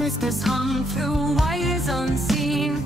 misters hung through wires unseen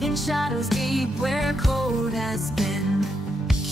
In shadows deep where cold has been.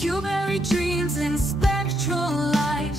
You bury dreams in spectral light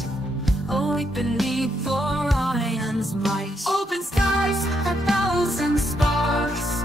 Awake beneath Orion's might. Open skies, a thousand sparks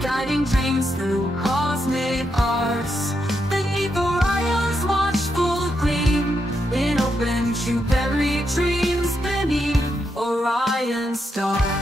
Guiding dreams through cosmic arcs Beneath Orion's watchful gleam In open you bury dreams beneath Orion's star.